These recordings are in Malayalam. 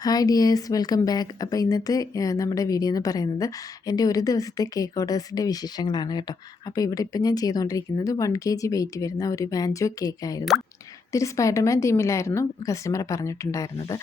ഹായ് ഡിയേഴ്സ് വെൽക്കം ബാക്ക് അപ്പോൾ ഇന്നത്തെ നമ്മുടെ വീഡിയോ എന്ന് പറയുന്നത് എന്റെ ഒരു ദിവസത്തെ കേക്ക് ഓർഡേഴ്സിന്റെ വിശേഷങ്ങളാണ് കേട്ടോ. അപ്പോൾ ഇവിടെ ഇപ്പം ഞാൻ ചെയ്തുകൊണ്ടിരിക്കുന്നത് വൺ കെ ജി വെയിറ്റ് വരുന്ന ഒരു വാൻജോ കേക്ക് ആയിരുന്നു. ഇതൊരു സ്പൈഡർമാൻ തീമിലായിരുന്നു കസ്റ്റമർ പറഞ്ഞിട്ടുണ്ടായിരുന്നത്.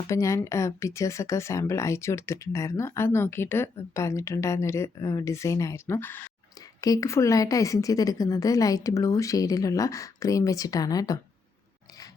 അപ്പം ഞാൻ പിക്ചേഴ്സൊക്കെ സാമ്പിൾ അയച്ചു കൊടുത്തിട്ടുണ്ടായിരുന്നു. അത് നോക്കിയിട്ട് പറഞ്ഞിട്ടുണ്ടായിരുന്നൊരു ഡിസൈനായിരുന്നു കേക്ക് ഫുള്ളായിട്ട് ഐസിങ് ചെയ്തെടുക്കുന്നത് ലൈറ്റ് ബ്ലൂ ഷെയ്ഡിലുള്ള ക്രീം വെച്ചിട്ടാണ് കേട്ടോ.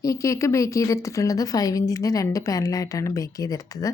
ഈ കേക്ക് ബേക്ക് ചെയ്തെടുത്തിട്ടുള്ളത് ഫൈവ് ഇഞ്ചിന്റെ രണ്ട് പാനലായിട്ടാണ് ബേക്ക് ചെയ്തെടുത്തത്.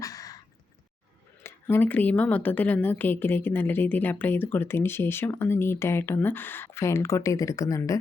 അങ്ങനെ ക്രീം മൊത്തത്തിലൊന്ന് കേക്കിലേക്ക് നല്ല രീതിയിൽ അപ്ലൈ ചെയ്ത് കൊടുത്തതിന് ശേഷം ഒന്ന് നീറ്റായിട്ടൊന്ന് ഫൈൻ കോട്ട് ചെയ്തെടുക്കുന്നുണ്ട്.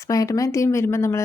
സ്പൈഡർമാൻ തീം വരുമ്പോൾ നമ്മൾ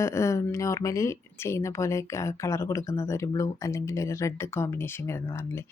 നോർമലി ചെയ്യുന്ന പോലെ കളർ കൊടുക്കുന്നത് ഒരു ബ്ലൂ അല്ലെങ്കിൽ ഒരു റെഡ് കോമ്പിനേഷൻ വരുന്നതാണല്ലേ?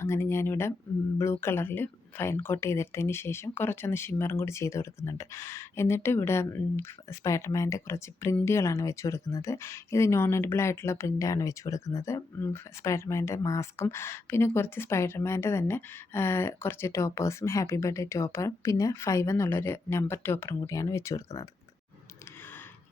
അങ്ങനെ ഞാനിവിടെ ബ്ലൂ കളറിൽ ഫൈൻ കോട്ട് ചെയ്തെടുത്തതിന് ശേഷം കുറച്ചൊന്ന് ഷിമ്മറും കൂടി ചെയ്ത് കൊടുക്കുന്നുണ്ട്. എന്നിട്ട് ഇവിടെ സ്പൈഡർമാന്റെ കുറച്ച് പ്രിന്റുകളാണ് വെച്ച് കൊടുക്കുന്നത്. ഇത് നോൺ എഡിബിൾ ആയിട്ടുള്ള പ്രിന്റാണ് വെച്ച് കൊടുക്കുന്നത്. സ്പൈഡർമാന്റെ മാസ്കും പിന്നെ കുറച്ച് സ്പൈഡർമാന്റെ തന്നെ കുറച്ച് ടോപ്പേഴ്സും ഹാപ്പി ബർത്ത്ഡേ ടോപ്പർ പിന്നെ ഫൈവ് എന്നുള്ളൊരു നമ്പർ ടോപ്പറും കൂടിയാണ് വെച്ച് കൊടുക്കുന്നത്.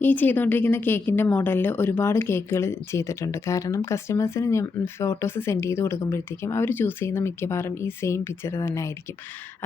ഈ ചെയ്തുകൊണ്ടിരിക്കുന്ന കേക്കിന്റെ മോഡലിൽ ഒരുപാട് കേക്കുകൾ ചെയ്തിട്ടുണ്ട്. കാരണം കസ്റ്റമേഴ്സിന് ഞാൻ ഫോട്ടോസ് സെൻഡ് ചെയ്ത് കൊടുക്കുമ്പോഴത്തേക്കും അവർ ചൂസ് ചെയ്യുന്ന മിക്കവാറും ഈ സെയിം പിക്ചർ തന്നെ ആയിരിക്കും.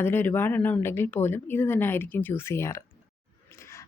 അതിൽ ഒരുപാടെണ്ണം ഉണ്ടെങ്കിൽ പോലും ഇത് തന്നെ ആയിരിക്കും ചൂസ് ചെയ്യാറ്.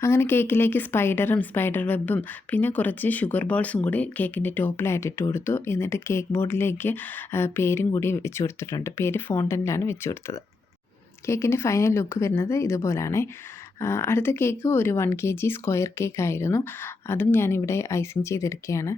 അങ്ങനെ കേക്കിലേക്ക് സ്പൈഡറും സ്പൈഡർ വെബും പിന്നെ കുറച്ച് ഷുഗർ ബോൾസും കൂടി കേക്കിന്റെ ടോപ്പിലായിട്ട് ഇട്ട് കൊടുത്തു. എന്നിട്ട് കേക്ക് ബോർഡിലേക്ക് പേരും കൂടി വെച്ച് കൊടുത്തിട്ടുണ്ട്. പേര് ഫോണ്ടനിലാണ് വെച്ച് കൊടുത്തത്. കേക്കിന്റെ ഫൈനൽ ലുക്ക് വരുന്നത് ഇതുപോലാണ്. അടുത്ത കേക്ക് ഒരു one K G square cake ആയിരുന്നു അതും ഞാനിവിടെ ഐസിങ് ചെയ്തെടുക്കുകയാണ്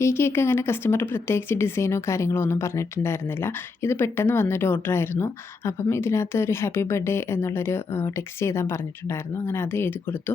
ഈ കേക്ക് അങ്ങനെ കസ്റ്റമർ പ്രത്യേകിച്ച് ഡിസൈനോ കാര്യങ്ങളോ ഒന്നും പറഞ്ഞിട്ടുണ്ടായിരുന്നില്ല. ഇത് പെട്ടെന്ന് വന്നൊരു ഓർഡർ ആയിരുന്നു. അപ്പം ഇതിനകത്ത് ഒരു ഹാപ്പി ബർത്ത്ഡേ എന്നുള്ളൊരു ടെക്സ്റ്റ് എഴുതാൻ പറഞ്ഞിട്ടുണ്ടായിരുന്നു. അങ്ങനെ അത് എഴുതി കൊടുത്തു.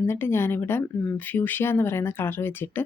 എന്നിട്ട് ഞാനിവിടെ ഫ്യൂഷ്യ എന്ന് പറയുന്ന കളർ വെച്ചിട്ട്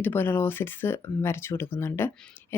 ഇതുപോലെ റോസറ്റ്സ് വരച്ചു കൊടുക്കുന്നുണ്ട്.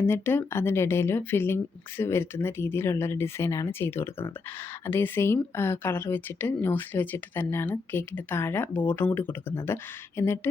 എന്നിട്ട് അതിന്റെ ഇടയിൽ ഫില്ലിങ്സ് വരുത്തുന്ന രീതിയിലുള്ളൊരു ഡിസൈനാണ് ചെയ്തു കൊടുക്കുന്നത്. അതേ സെയിം കളർ വെച്ചിട്ട് നോസിൽ വെച്ചിട്ട് തന്നെയാണ് കേക്കിന്റെ താഴെ ബോർഡറും കൂടി കൊടുക്കുന്നത്. എന്നിട്ട്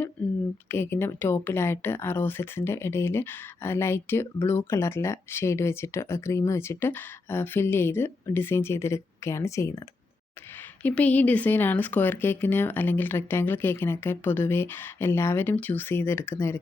കേക്കിന്റെ ടോപ്പിലായിട്ട് ആ റോസറ്റ്സിന്റെ ഇടയിൽ ലൈറ്റ് ബ്ലൂ കളറിലെ ഷെയ്ഡ് വെച്ചിട്ട് ക്രീം വെച്ചിട്ട് ഫില്ല് ചെയ്ത് ഡിസൈൻ ചെയ്തെടുക്കുകയാണ് ചെയ്യുന്നത്. ഇപ്പോൾ ഈ ഡിസൈനാണ് സ്ക്വയർ കേക്കിന് അല്ലെങ്കിൽ റെക്റ്റാങ്കിൾ കേക്കിനൊക്കെ പൊതുവേ എല്ലാവരും ചൂസ് ചെയ്തെടുക്കുന്ന ഒരു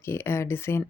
ഡിസൈൻ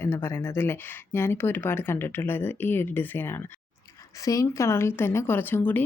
എന്ന് പറയുന്നത് അല്ലേ? ഞാനിപ്പോൾ ഒരുപാട് കണ്ടിട്ടുള്ളത് ഈ ഒരു ഡിസൈനാണ്. സെയിം കളറിൽ തന്നെ കുറച്ചും കൂടി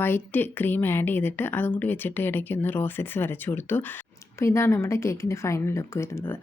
വൈറ്റ് ക്രീം ആഡ് ചെയ്തിട്ട് അതും കൂടി വെച്ചിട്ട് ഇടയ്ക്ക് ഒന്ന് റോസറ്റ്സ് വരച്ചു കൊടുത്തു. അപ്പോൾ ഇതാണ് നമ്മുടെ കേക്കിന്റെ ഫൈനൽ ലുക്ക് വരുന്നത്.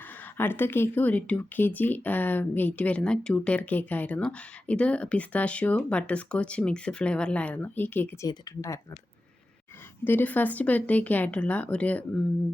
അടുത്ത കേക്ക് ഒരു ടു കെ ജി വെയിറ്റ് വരുന്ന ടു ടയർ കേക്കായിരുന്നു ഇത് പിസ്താഷ്യോ ബട്ടർ സ്കോച്ച് മിക്സ് ഫ്ലേവറിലായിരുന്നു ഈ കേക്ക് ചെയ്തിട്ടുണ്ടായിരുന്നത്. ഇതൊരു ഫസ്റ്റ് ബർത്ത്ഡേക്ക് ആയിട്ടുള്ള ഒരു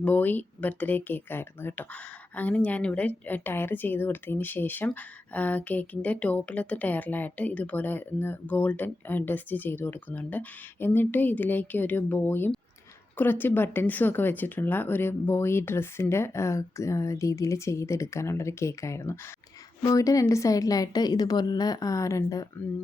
ബോയ് ബർത്ത്ഡേ കേക്കായിരുന്നു കേട്ടോ. അങ്ങനെ ഞാനിവിടെ ടയർ ചെയ്ത് കൊടുത്തതിന് ശേഷം കേക്കിന്റെ ടോപ്പിലത്തെ ടയറിലായിട്ട് ഇതുപോലെ ഒന്ന് ഗോൾഡൻ ഡസ്റ്റ് ചെയ്ത് കൊടുക്കുന്നുണ്ട്. എന്നിട്ട് ഇതിലേക്ക് ഒരു ബോയും കുറച്ച് ബട്ടൺസും ഒക്കെ വെച്ചിട്ടുള്ള ഒരു ബോയ് ഡ്രസ്സിന്റെ രീതിയിൽ ചെയ്തെടുക്കാനുള്ളൊരു കേക്കായിരുന്നു. ബോയുടെ രണ്ട് സൈഡിലായിട്ട് ഇതുപോലുള്ള രണ്ട്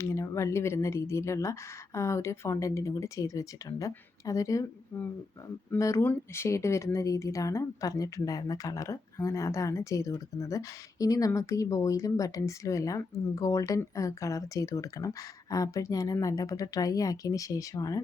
ഇങ്ങനെ വള്ളി വരുന്ന രീതിയിലുള്ള ഒരു ഫോണ്ടന്റിനും കൂടി ചെയ്തു വെച്ചിട്ടുണ്ട്. അതൊരു മെറൂൺ ഷെയ്ഡ് വരുന്ന രീതിയിലാണ് പറഞ്ഞിട്ടുണ്ടായിരുന്ന കളറ് അങ്ങനെ അതാണ് ചെയ്തു കൊടുക്കുന്നത്. ഇനി നമുക്ക് ഈ ബോയിലും ബട്ടൺസിലും എല്ലാം ഗോൾഡൻ കളർ ചെയ്തു കൊടുക്കണം. അപ്പോൾ ഞാൻ നല്ലപോലെ ഡ്രൈ ആക്കിയതിന് ശേഷമാണ്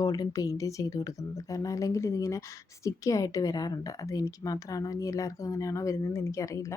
ഗോൾഡൻ പെയിന്റ് ചെയ്തു കൊടുക്കുന്നത്. കാരണം അല്ലെങ്കിൽ ഇതിങ്ങനെ സ്റ്റിക്കി ആയിട്ട് വരാറുണ്ട്. അത് എനിക്ക് മാത്രമാണോ ഇനി എല്ലാവർക്കും അങ്ങനെയാണോ വരുന്നതെന്ന് എനിക്കറിയില്ല.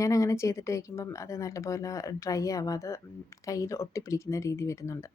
ഞാൻ അങ്ങനെ ചെയ്തിട്ട് വയ്ക്കുമ്പം അത് നല്ലപോലെ ഡ്രൈ ആവാതെ കയ്യിൽ ഒട്ടിപ്പിടിക്കുന്ന രീതി വരുന്നുണ്ട്.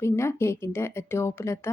പിന്നെ കേക്കിന്റെ ടോപ്പിലത്തെ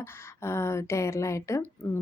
ടയറിലായിട്ട്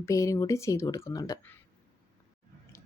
പേരും കൂടി ചെയ്തു കൊടുക്കുന്നുണ്ട്.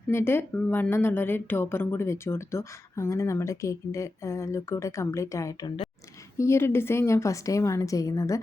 എന്നിട്ട് വണ്ണം എന്നുള്ളൊരു ടോപ്പറും കൂടി വെച്ച് കൊടുത്തു. അങ്ങനെ നമ്മുടെ കേക്കിന്റെ ലുക്ക് ഇവിടെ കംപ്ലീറ്റ് ആയിട്ടുണ്ട്. ഈ ഒരു ഡിസൈൻ ഞാൻ ഫസ്റ്റ് ടൈമാണ് ചെയ്യുന്നത്.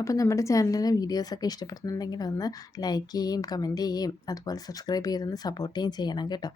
അപ്പം നമ്മുടെ ചാനലിലെ വീഡിയോസൊക്കെ ഇഷ്ടപ്പെടുന്നുണ്ടെങ്കിൽ ഒന്ന് ലൈക്ക് ചെയ്യുകയും കമന്റ് ചെയ്യുകയും അതുപോലെ സബ്സ്ക്രൈബ് ചെയ്തൊന്ന് സപ്പോർട്ട് ചെയ്യുകയും ചെയ്യണം കേട്ടോ.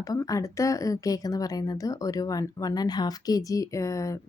അപ്പം അടുത്ത കേക്ക് എന്ന് പറയുന്നത് ഒരു one one and half K G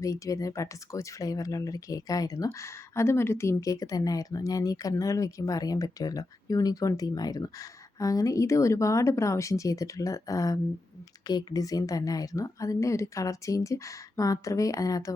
weight വരുന്ന ബട്ടർ സ്കോച്ച് ഫ്ലേവറിലുള്ളൊരു കേക്കായിരുന്നു. അതും ഒരു തീം കേക്ക് തന്നെ ആയിരുന്നു ഞാൻ ഈ കണ്ണുകൾ വെക്കുമ്പോൾ അറിയാൻ പറ്റുമല്ലോ യൂണിക്കോൺ തീമായിരുന്നു. അങ്ങനെ ഇത് ഒരുപാട് പ്രാവശ്യം ചെയ്തിട്ടുള്ള കേക്ക് ഡിസൈൻ തന്നെ ആയിരുന്നു അതിന്റെ ഒരു കളർ ചേഞ്ച് മാത്രമേ അതിനകത്ത്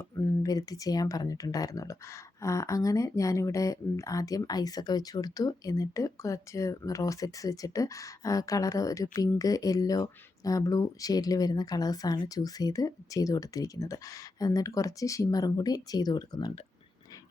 വരുത്തി ചെയ്യാൻ പറഞ്ഞിട്ടുണ്ടായിരുന്നുള്ളൂ. അങ്ങനെ ഞാനിവിടെ ആദ്യം ഐസൊക്കെ വെച്ച് കൊടുത്തു. എന്നിട്ട് കുറച്ച് റോസെറ്റ്സ് വെച്ചിട്ട് കളർ ഒരു പിങ്ക് യെല്ലോ ബ്ലൂ ഷെയ്ഡിൽ വരുന്ന കളേഴ്സാണ് ചൂസ് ചെയ്ത് ചെയ്ത് കൊടുത്തിരിക്കുന്നത്. എന്നിട്ട് കുറച്ച് ഷിമ്മറും കൂടി ചെയ്ത് കൊടുക്കുന്നുണ്ട്.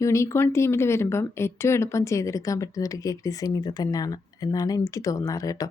യൂണിക്കോൺ തീമിൽ വരുമ്പം ഏറ്റവും എളുപ്പം ചെയ്തെടുക്കാൻ പറ്റുന്ന ഒരു കേക്ക് ഡിസൈൻ ഇത് തന്നെയാണ് എന്നാണ് എനിക്ക് തോന്നാറ് കേട്ടോ.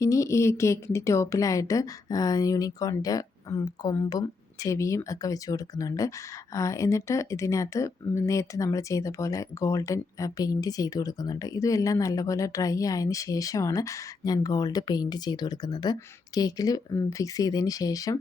ഇനി ഈ കേക്കിന്റെ ടോപ്പിലായിട്ട് യൂണിക്കോണിന്റെ കൊമ്പും ചെവിയും ഒക്കെ വെച്ച് കൊടുക്കുന്നുണ്ട്. എന്നിട്ട് ഇതിനകത്ത് നേരത്തെ നമ്മൾ ചെയ്ത പോലെ ഗോൾഡൻ പെയിന്റ് ചെയ്ത് കൊടുക്കുന്നുണ്ട്. ഇതും എല്ലാം നല്ലപോലെ ഡ്രൈ ആയതിന് ശേഷമാണ് ഞാൻ ഗോൾഡ് പെയിന്റ് ചെയ്ത് കൊടുക്കുന്നത്. കേക്കിൽ ഫിക്സ് ചെയ്തതിന് ശേഷം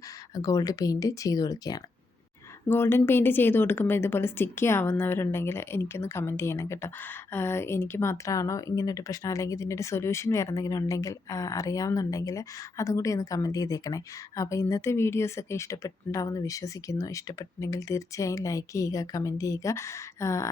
ഗോൾഡ് പെയിന്റ് ചെയ്ത് കൊടുക്കുകയാണ്. ഗോൾഡൻ പെയിന്റ് ചെയ്ത് കൊടുക്കുമ്പോൾ ഇതുപോലെ സ്റ്റിക്കി ആവുന്നവരുണ്ടെങ്കിൽ എനിക്കൊന്ന് കമന്റ് ചെയ്യണം കേട്ടോ. എനിക്ക് മാത്രമാണോ ഇങ്ങനൊരു പ്രശ്നം? അല്ലെങ്കിൽ ഇതിന്റെ ഒരു സൊല്യൂഷൻ വേറെ എന്തെങ്കിലും ഉണ്ടെങ്കിൽ അറിയാവുന്നുണ്ടെങ്കിൽ അതും കൂടി ഒന്ന് കമന്റ് ചെയ്തേക്കണേ. അപ്പോൾ ഇന്നത്തെ വീഡിയോസൊക്കെ ഇഷ്ടപ്പെട്ടിട്ടുണ്ടാവുമെന്ന് വിശ്വസിക്കുന്നു. ഇഷ്ടപ്പെട്ടിട്ടുണ്ടെങ്കിൽ തീർച്ചയായും ലൈക്ക് ചെയ്യുക കമന്റ് ചെയ്യുക.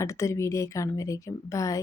അടുത്തൊരു വീഡിയോ കാണുമ്പോഴേക്കും ബൈ.